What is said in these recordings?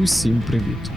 Усім привіт!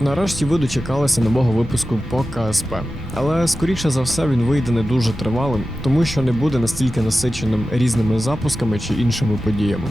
Нарешті ви дочекалися нового випуску по КСП, але скоріше за все він вийде не дуже тривалим, тому що не буде настільки насиченим різними запусками чи іншими подіями.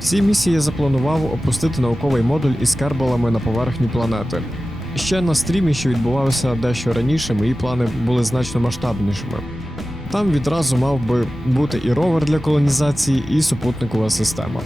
Всі місії я запланував опустити науковий модуль із керболами на поверхню планети. Ще на стрімі, що відбувався дещо раніше, мої плани були значно масштабнішими. Там відразу мав би бути і ровер для колонізації, і супутникова система.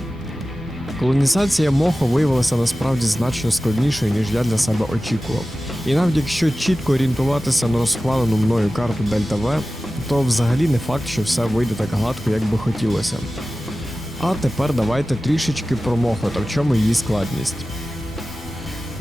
Колонізація Мохо виявилася насправді значно складнішою, ніж я для себе очікував. І навіть якщо чітко орієнтуватися на розхвалену мною карту Дельта В, то взагалі не факт, що все вийде так гладко, як би хотілося. А тепер давайте трішечки про Мохо та в чому її складність.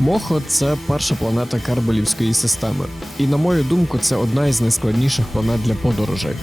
Мохо це перша планета Кербелівської системи, і на мою думку, це одна із найскладніших планет для подорожей.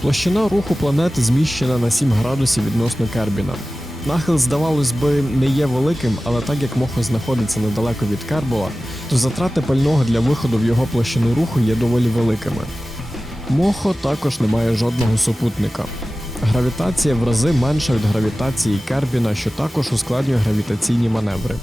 Площина руху планети зміщена на 7 градусів відносно Кербіна. Нахил, здавалось би, не є великим, але так як Мохо знаходиться недалеко від Кербола, то затрати пального для виходу в його площину руху є доволі великими. Мохо також не має жодного супутника. Гравітація в рази менша від гравітації Кербіна, що також ускладнює гравітаційні маневри.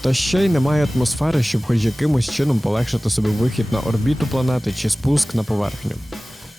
Та ще й немає атмосфери, щоб хоч якимось чином полегшити собі вихід на орбіту планети чи спуск на поверхню.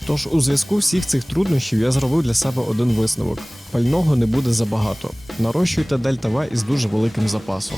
Тож у зв'язку всіх цих труднощів я зробив для себе один висновок: пального не буде забагато. Нарощуйте Дельта В із дуже великим запасом.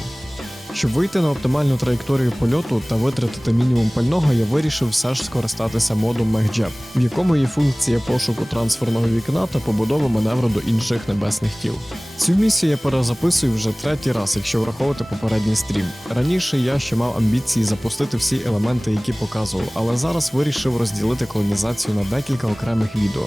Щоб вийти на оптимальну траєкторію польоту та витратити мінімум пального, я вирішив все ж скористатися модом MechJet, в якому є функція пошуку трансферного вікна та побудови маневру до інших небесних тіл. Цю місію я перезаписую вже третій раз, якщо враховувати попередній стрім. Раніше я ще мав амбіції запустити всі елементи, які показував, але зараз вирішив розділити колонізацію на декілька окремих відео.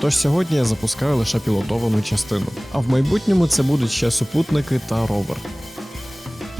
Тож сьогодні я запускаю лише пілотовану частину. А в майбутньому це будуть ще супутники та ровер.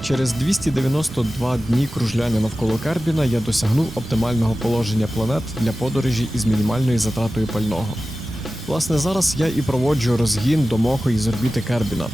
Через 292 дні кружляння навколо Кербіна я досягнув оптимального положення планет для подорожі із мінімальною затратою пального. Власне, зараз я і проводжу розгін до Мохо із орбіти Кербіна.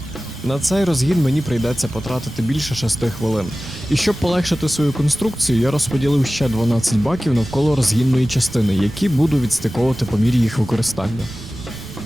На цей розгін мені прийдеться потратити більше 6 хвилин. І щоб полегшити свою конструкцію, я розподілив ще 12 баків навколо розгінної частини, які буду відстиковувати по мірі їх використання.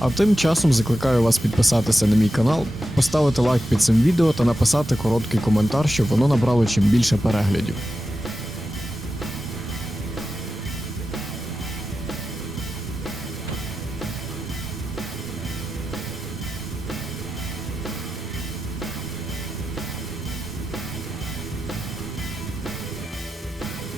А тим часом закликаю вас підписатися на мій канал, поставити лайк під цим відео та написати короткий коментар, щоб воно набрало чим більше переглядів.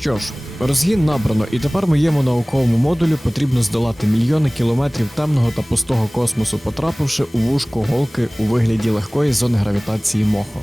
Що ж, розгін набрано, і тепер моєму науковому модулю потрібно здолати мільйони кілометрів темного та пустого космосу, потрапивши у вушко голки у вигляді легкої зони гравітації Мохо.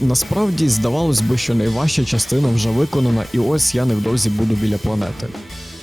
Насправді, здавалось би, що найважча частина вже виконана, і ось я невдовзі буду біля планети.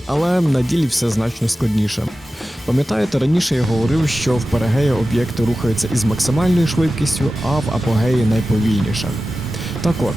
Але на ділі все значно складніше. Пам'ятаєте, раніше я говорив, що в перигеї об'єкти рухаються із максимальною швидкістю, а в апогеї найповільніше. Так от,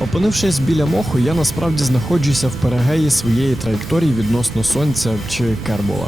Опинившись біля моху, я насправді знаходжуся в перегеї своєї траєкторії відносно сонця чи кербола.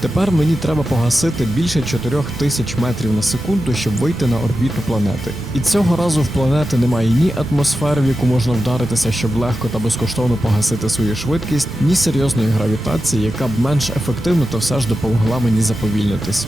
Тепер мені треба погасити більше 4000 метрів на секунду, щоб вийти на орбіту планети. І цього разу в планети немає ні атмосфери, в яку можна вдаритися, щоб легко та безкоштовно погасити свою швидкість, ні серйозної гравітації, яка б менш ефективно та все ж допомогла мені заповільнитись.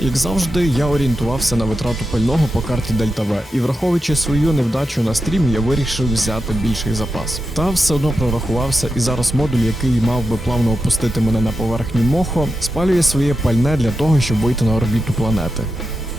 Як завжди, я орієнтувався на витрату пального по карті Дельта В, і враховуючи свою невдачу на стрімі, я вирішив взяти більший запас. Та все одно прорахувався, і зараз модуль, який мав би плавно опустити мене на поверхню Мохо, спалює своє пальне для того, щоб вийти на орбіту планети.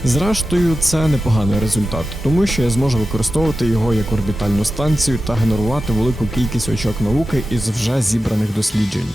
Зрештою, це непоганий результат, тому що я зможу використовувати його як орбітальну станцію та генерувати велику кількість очок науки із вже зібраних досліджень.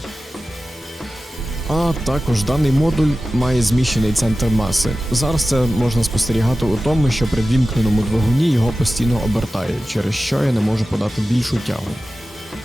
А також даний модуль має зміщений центр маси. Зараз це можна спостерігати у тому, що при вімкненому двигуні його постійно обертає, через що я не можу подати більшу тягу.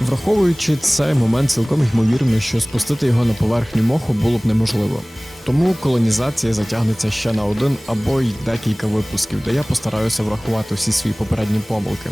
Враховуючи цей момент, цілком ймовірно, що спустити його на поверхню моху було б неможливо. Тому колонізація затягнеться ще на один або й декілька випусків, де я постараюся врахувати всі свої попередні помилки.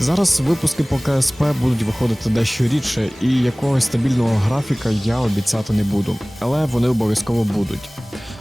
Зараз випуски по КСП будуть виходити дещо рідше, і якогось стабільного графіка я обіцяти не буду, але вони обов'язково будуть.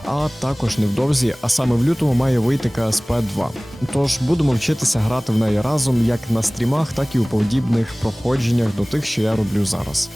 а також невдовзі, а саме в лютому має вийти КСП 2. Тож будемо вчитися грати в неї разом як на стрімах, так і у подібних проходженнях до тих, що я роблю зараз.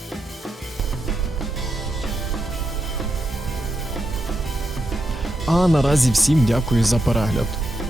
А наразі всім дякую за перегляд.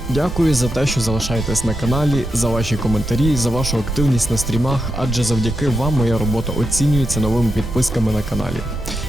Дякую за те, що залишаєтесь на каналі, за ваші коментарі, за вашу активність на стрімах, адже завдяки вам моя робота оцінюється новими підписками на каналі.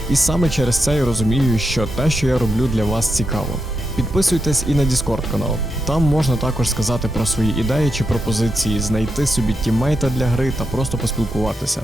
І саме через це я розумію, що те, що я роблю для вас цікаво. Підписуйтесь і на Discord канал. Там можна також сказати про свої ідеї чи пропозиції, знайти собі тіммейта для гри та просто поспілкуватися.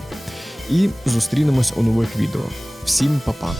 І зустрінемось у нових відео. Всім па-па!